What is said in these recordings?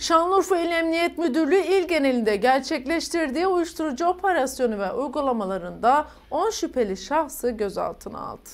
Şanlıurfa İl Emniyet Müdürlüğü il genelinde gerçekleştirdiği uyuşturucu operasyonu ve uygulamalarında 10 şüpheli şahsı gözaltına aldı.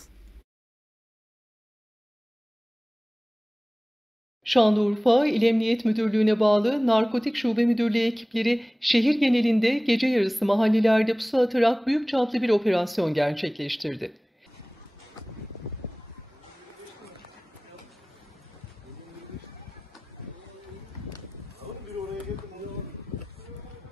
Şanlıurfa İl Emniyet Müdürlüğü'ne bağlı Narkotik Şube Müdürlüğü ekipleri şehir genelinde gece yarısı mahallelerde pusu atarak büyük çaplı bir operasyon gerçekleştirdi.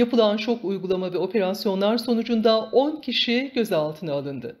Yapılan şok uygulama ve operasyonlar sonucunda 10 kişi gözaltına alındı.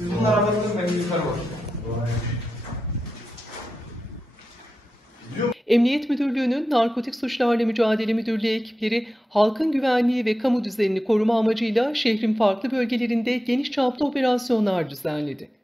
Bunları anlatın ben bakayım. Emniyet Müdürlüğü'nün Narkotik Suçlarla Mücadele Müdürlüğü ekipleri halkın güvenliği ve kamu düzenini koruma amacıyla şehrin farklı bölgelerinde geniş çaplı operasyonlar düzenledi.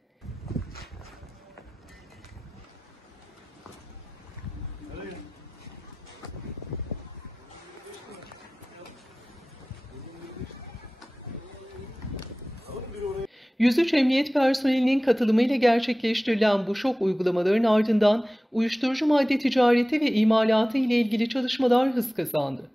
...103 emniyet personelinin katılımıyla gerçekleştirilen bu şok uygulamaların ardından uyuşturucu madde ticareti ve imalatı ile ilgili çalışmalar hız kazandı.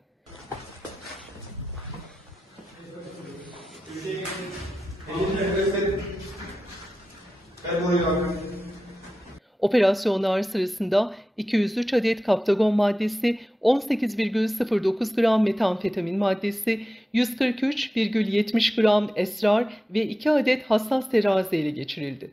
Operasyonlar sırasında 203 adet kaptagon maddesi, 18,09 gram metamfetamin maddesi, 143,70 gram esrar ve 2 adet hassas terazi ele geçirildi.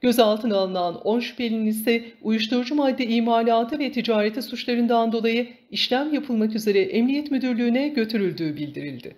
Gözaltına alınan 10 şüphelinin ise uyuşturucu madde imalatı ve ticareti suçlarından dolayı işlem yapılmak üzere Emniyet Müdürlüğü'ne götürüldüğü bildirildi.